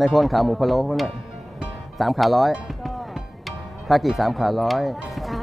ในพลขาหมูพะโล้พวกเนี่ยสามขาร้อยก็คากิสามขาร้อย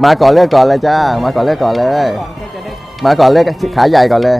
มาก่อนเลือกก่อนเลยจ้า มาก่อนเลือกก่อนเลยก่อนก็จะได้มาก่อนเลือกขาใหญ่ก่อนเลย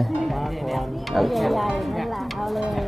เอาใหญ่ๆนั่นแหละเอาเลย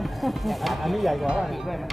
อันนี้ใหญ่กว่าด้วยนะ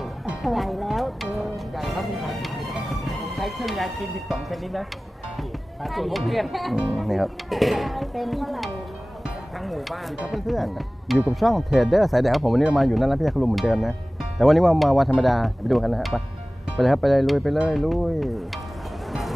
ใหญ่แล้วเออใหญ่ครับมีขายใช้เครื่องยาจีน12ชนิดนะสูตรพกเทียนอืมนี่ครับเป็นเท่าไหร่ทั้งหมู่บ้านครับเพื่อนๆอยู่กับช่องเทรดเดอร์สายแดงครับผมวันนี้เรามาอยู่นั่นแล้วพี่ยาคลุมเหมือนเดิมนะ แต่วันนี้ว่ามาวันธรรมดาไปดูกันนะฮะไปไปเลยครับไปเลยลุยไปเลยลุย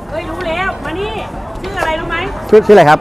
เฮ้ยรู้แล้วมานี่ชื่ออะไรรู้ไหมชื่อชื่ออะไรครับ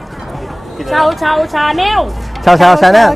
ชาวชาวชาแนลชาวชาวชาแนล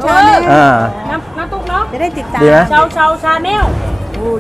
อ่าน้ำน้ำตุ๊กเนาะจะได้ติดตามดีไหมชาวชาวชาแนล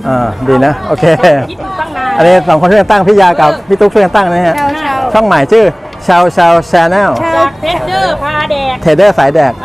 อ่าดีนะโอเคคิดอยู่ตั้งนานอันนี้สองคนช่วยกันตั้งพี่ยากับพี่ตุ๊กช่วยกันตั้งนะฮะชาวชาวช่องใหม่ชื่อชาวชาวชาแนลจากเทสเดอร์พาแดกเทรดเดอร์สายแดกอะ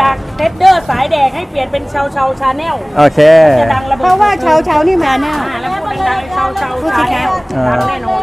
จากเทสเดอร์สายแดกให้เปลี่ยนเป็นชาวชาวชาแนลโอเค จะดังระเบิดเพราะว่าชาวชาวนี่มาแน่ อ่าแล้วพูดดังๆชาวชาวชาแนลอ่าดังแน่นอน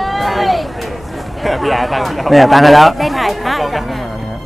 พี่อาตังเนี่ยตั้งให้แล้วได้ถ่ายพระกันอ่านะฮะ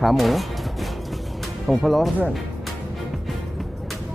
ขาหมูหมูพะโล้ครับเพื่อน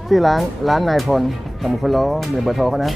ชื่อร้านร้านนายพลขาหมูพะโล้มีเบอร์โทรเขานะ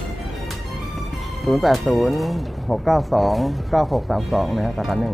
0 8 0 6 9 2 9 6 3 2นะฮะสาขาหนึ่ง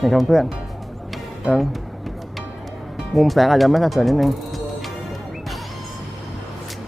นี่ครับเพื่อนเออมุมแสงอาจจะไม่ค่อยสวยนิดนึง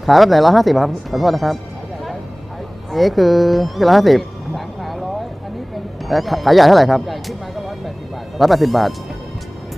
ขายแบบไหนร้อยห้าสิบครับขอโทษนะครับ นี่คือคือร้อยห้าสิบสามขาร้อยอันนี้เป็นแล้วขาขายใหญ่เท่าไหร่ครับ ใหญ่ขึ้นมาก็ร้อยแปดสิบบาทร้อยแปดสิบบาท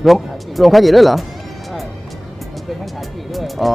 รวมรวมค่ากี่ด้วยเหรอ ใช่ มันเป็นทั้งขาขี่ด้วย อ๋อ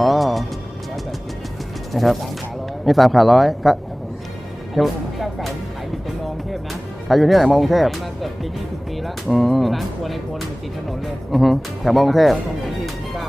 ร้อยแปดสิบนะครับสามขาร้อยมีสามขาร้อยก็ครับผมอันนี้ผมเจ้าเก่าที่ขายอยู่ตรงนองเทพนะ ขายอยู่ที่ไหนมอกรุงเทพขายมาเกือบจะยี่สิบปีแล้วอืม คือร้านครัวในพลอยู่ติดถนนเลยอือฮึแถวมอกรุงเทพตรงหลวงที่สิบเก้า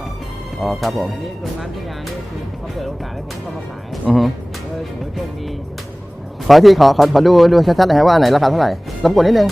อ๋อครับผมอันนี้ตรงร้านพิยานี่คือเขาเปิดโอกาสให้ผมเข้ามาขายอือฮึเออถือว่าโชคดีขออีกทีขอขอขอดูดูชัดๆหน่อยฮะว่าอันไหนราคาเท่าไหร่รบกวนนิดนึง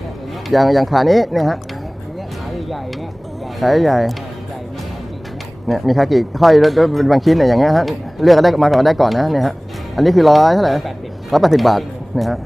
เนี่ยอย่างเงี้ยอย่างอย่างขานี้เนี่ยฮะอย่างเงี้ยขายใหญ่ๆเนี่ยขายใหญ่ เนี่ยมีคากิห้อยด้วยด้วยเป็นบางชิ้นเนี่ยอย่างเงี้ยฮะเลือกก็ได้มาก่อนได้ก่อนนะเนี่ยฮะอันนี้คือร้อยเท่าไหร่แปดสิบร้อยแปดสิบบาทเนี่ยฮะ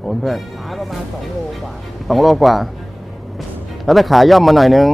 โอ้เพื่อนขายประมาณสองโลกว่าสองโลกว่า แล้วถ้าขายย่อมมาหน่อยนึง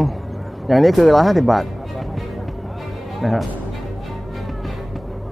อย่างนี้คือร้อยห้าสิบบาทครับนะฮะ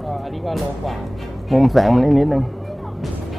ก็อันนี้ก็โลกว่า มุมแสงมันนิดนิดนึง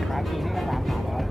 ขายกี่นี่ก็สามขาร้อย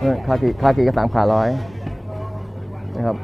เออคากิคากิก็สามขาร้อยนะครับ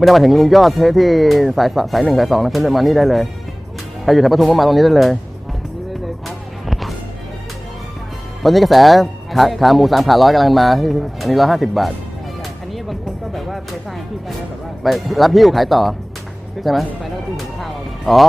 ไม่ต้องมาถึงลุงยอดที่สายสายหนึ่งสายสองนะเพื่อนๆมานี่ได้เลยใครอยู่แถวปทุมก็มาตรงนี้ได้เลยนี่ได้เลยครับตอนนี้กระแสขาขาหมูสามขาร้อยกำลังมาที่อันนี้ร้อยห้าสิบบาทใช่ใช่อันนี้บางคนก็แบบว่าไปสร้างอาชีพได้นะแบบว่าไปรับหิ้วขายต่อ ใช่ไหมไปแล้วก็ไปหุงข้าวเอาอ๋อ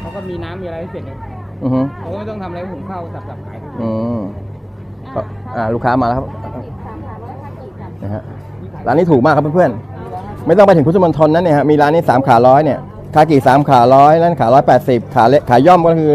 เขาก็มีน้ำมีอะไรให้เสร็จเนี่ยอือฮึเขาก็ไม่ต้องทำอะไรหุงข้าวสับๆขายอืมก็อ่าลูกค้ามาแล้วครับนะฮะร้านนี้ถูกมากครับเพื่อนๆ ไม่ต้องไปถึงพุทธมณฑลนั่นเนี่ยฮะมีร้านนี้สามขาร้อยเนี่ยคากิสามขาร้อยร้านขาร้อยแปดสิบขาเล็กขาย่อมก็คือ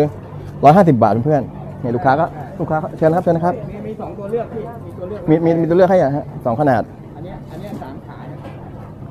ร้อยห้าสิบบาทเพื่อนๆเนี่ยลูกค้าก็ลูกค้าเชิญนะครับเชิญนะครับ มีมีสองตัวเลือกพี่มีตัวเลือกมีมีมีตัวเลือกให้อะฮะสองขนาดอันเนี้ยอันเนี้ยสามขา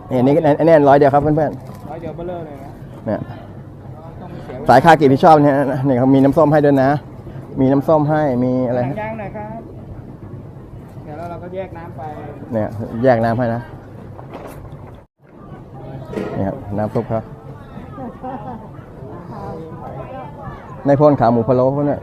เนี่ยนี่นี่อันนี้ร้อยเดียวครับเพื่อนร้อยเดียวเบลเลอร์เลยนะๆเนี่ยต้องมีเสียเวลสายคากิที่ชอบเนี่ยเนี่ยเขามีน้ำส้มให้ด้วยนะ มีน้ำส้มให้มีอะไรหนังฮะยางหน่อยครับ เดี๋ยวแล้วเราก็แยกน้ำไปเนี่ยแยกน้ำให้นะ นี่ครับน้ำซุปครับในพลขาหมูพะโล้พวกเนี่ย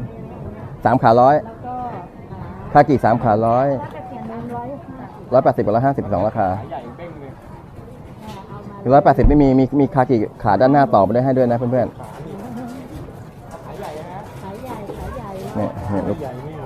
สามขาร้อยแล้วก็คากิสามขาร้อยร้อยแปดสิบกับร้อยห้าสิบสองราคาร้อยแปดสิบไม่มีมีมีคากิขาด้านหน้าต่อไปได้ให้ด้วยนะเพื่อนขาใหญ่ฮะขาใหญ่ขาใหญ่ๆเนี่ยเนี่ยลูกใหญ่ไม่เอ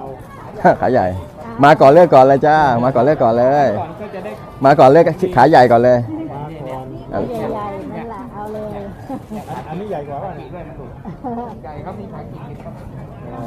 าขาใหญ่ มาก่อนเลือกก่อนเลยจ้า มาก่อนเลือกก่อนเลย มาก่อนเลือกขาใหญ่ก่อนเลย มาก่อนอะใหญ่ๆนั่นแหละเอาเลย อันนี้ใหญ่กว่าอีกด้วยนะถูกใหญ่ครับมีขายกี่ชิ้นครับ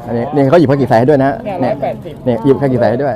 อันนี้นี่เขาหยิบคากิใส่ให้ด้วยนะเนี่ยเนี่ย180เนี่ยหยิบคากิใส่ให้ด้วย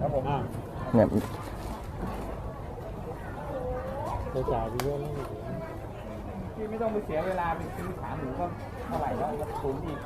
ครับผมเนี่ยจะจ่ายไปเยอะแล้วพี่ไม่ต้องไปเสียเวลาไปซื้อขาหมูก็เท่าไหร่แล้วแล้วศูนย์อีก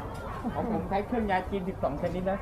ของผมใช้เครื่องยาจีน12ชนิดนะ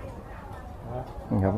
นี่ครับ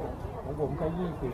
ของผมใช้ยี่สิบ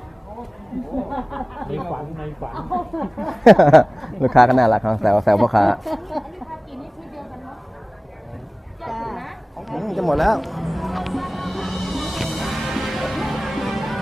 ในฝันในฝันลูกค้าก็น่ารักครับแซวแซวพ่อค้าจ้าอืมจะหมดแล้ว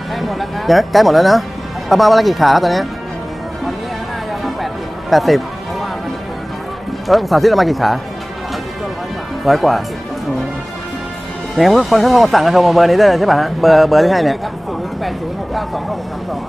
ได้หมดแล้วครับยังใกล้หมดแล้วนะประมาณวันละกี่ขาครับตอนนี้ตอนนี้น่าจะมาแปดสิบแปดสิบเพราะว่ามันเป็นน้อยเออสามสิบประมาณกี่ขาเอาที่ก็ร้อยกว่าร้อยกว่าอืมอย่างนี้คนเขาโทรสั่งก็โทรมาเบอร์นี้ได้เลยใช่ป่ะฮะเบอร์เบอร์ที่ให้เนี่ย ครับศูนย์แปดศูนย์หกเก้าสองหกสามสอง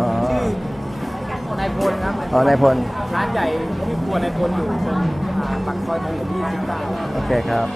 อ๋อนายพลครับอ๋อนายพล ร้านใหญ่ที่ครัวนายพลอยู่ตรงอ่าปากซอยทองหลวงยี่สิบเก้าโอเคครับ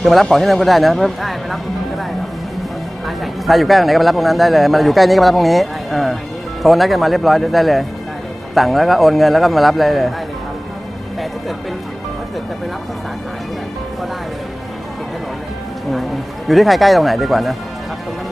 คือมารับของที่นั่นก็ได้นะได้ไปรับตรงนี้ก็ได้ครับร้านใหญ่ใครอยู่ใกล้ตรงไหนก็มารับตรงนั้นได้เลย มาอยู่ใกล้นี้ก็มารับตรงนี้ได้อ่าได้โทรนัดกันมาเรียบร้อยได้เลย ได้เลยครับสั่งแล้วก็โอนเงินแล้วก็มารับเลยเลย ได้เลยครับ แต่ถ้าเกิดเป็นถ้าเกิดจะไปรับที่สาขาเนี่ยก็ได้เลยติดถนนเลยอืมอยู่ที่ใครใกล้ตรงไหนดีกว่านะครับตรงนั้น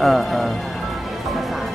เออเออธรรมศาสตร์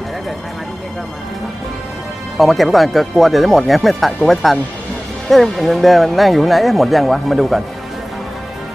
แต่ถ้าเกิดใครมาที่นี่ก็มาออกมาเก็บไว้ก่อนเกิดกลัวเดี๋ยวจะหมดไงไม่ทันกูไม่ทันเอ๊ะเดินนั่งอยู่ข้างในเอ๊ะหมดยังวะมาดูก่อน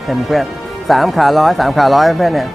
เห็นเพื่อนสามขาร้อยสามขาร้อยเพื่อนเนี่ย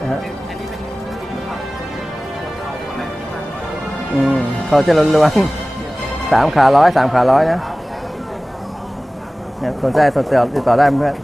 นะฮะอันนี้เป็นเขาอะไรที่มาอืมเขาจะล้วนๆสามขาร้อยสามขาร้อยนะเนี่ยสนใจสนใจติดต่อได้เพื่อน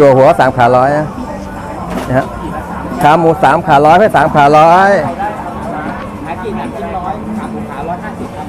จั่วหัวสามขาร้อยนะนะฮะขาหมูสามขาร้อยเพื่อนสามขาร้อยหากินหากินร้อยขาหมูขาร้อยห้าสิบครับ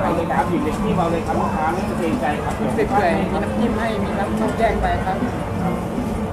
ไปเลยครับหยิบเด็กที่เราเลยครับลูกค้าไม่ต้องเกรงใจครับสิบเลยมีน้ำจิ้มให้มีน้ำส้มแจ้งไปครับ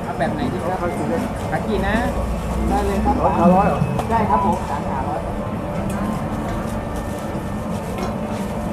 เอาแบบไหนดีครับขากี่นะได้เลยครับขาร้อยได้ครับผมสามขาร้อย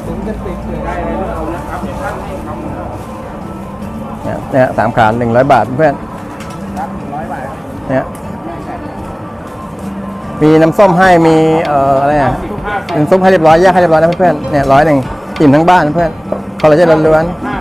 ถึงจะติดเลยได้เลยเอานะครับเดี๋ยวท่านให้คำ เนี่ยเนี่ยสามขาหนึ่งร้อยบาทเพื่อนครับหนึ่งร้อยบาทครับเนี่ยมีน้ำส้มให้มีเอ่ออะไรอะสิบห้าสิบน้ำส้มให้เรียบร้อยแยกให้เรียบร้อยนะเพื่อนๆเนี่ยร้อยหนึ่งอิ่มทั้งบ้านเพื่อนคอลลาเจนล้วนห้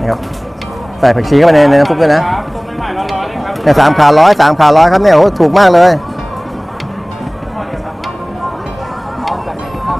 นี่ครับใส่ผักชีเข้าไปในในน้ำซุปด้วยนะครับต้มใหม่ๆร้อนๆเลยครับเนี่ยสามขาร้อยสามขาร้อยครับเนี่ยโอ้โหถูกมากเลยเอาแบบไหนครับ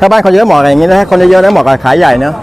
ถ้าบ้านเขาเยอะเหมาะกับอย่างนี้นะถ้าคนเยอะๆนะเหมาะกับขายใหญ่เนาะ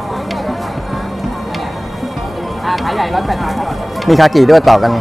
อ่าขายใหญ่ร้อยแปดสิบครับมีคากิด้วยต่อกัน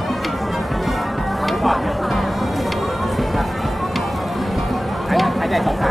ขายขายใหญ่สองขา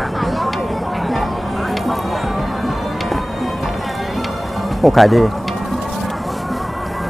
โอ้ขายดี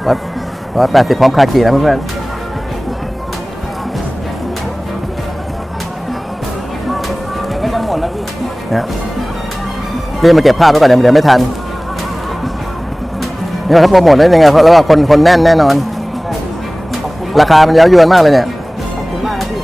ร้อยร้อยแปดสิบพร้อมคากินะเพื่อนเดี๋ยวก็จะหมดแล้วพี่ๆนะฮะรีบมาเก็บภาพไว้ก่อนเดี๋ยวเดี๋ยวไม่ทันนี่เขาโปรโมทได้ยังไงเพราะว่าคนคนแน่นแน่นอนได้พี่ขอบคุณราคามันเย้ายวนมากเลยเนี่ยขอบคุณมากนะพี่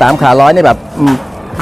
สามขาร้อยนี่แบบอืม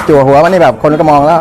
จั่วหัวมันนี่แบบคนก็มองแล้ว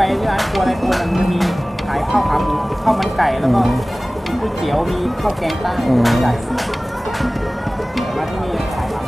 ไปร้านครัวในครัวนั้นมันมีขายข้าวขาหมูข้าวมันไก่แล้วก็อืมมีก๋วยเตี๋ยวมีข้าวแกงใต้อืมใหญ่แต่ว่าที่นี่ขายหลัง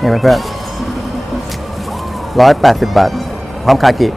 นี่เพื่อนร้อยแปดสิบบาท พร้อมคากิ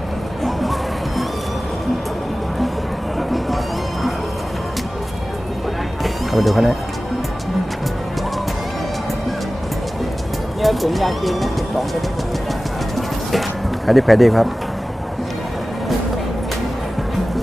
เอาไปดูเขาเนี่ย เนี่ยาจีนนะสิบสองเป็นขายดีขายดีครับ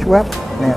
ชวบเนี่ย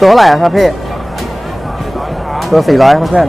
ตัวเท่าไหร่อะครับพี่ตัวสี่ร้อยครับเพื่อน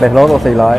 เบรกรถตัวสี่ร้อย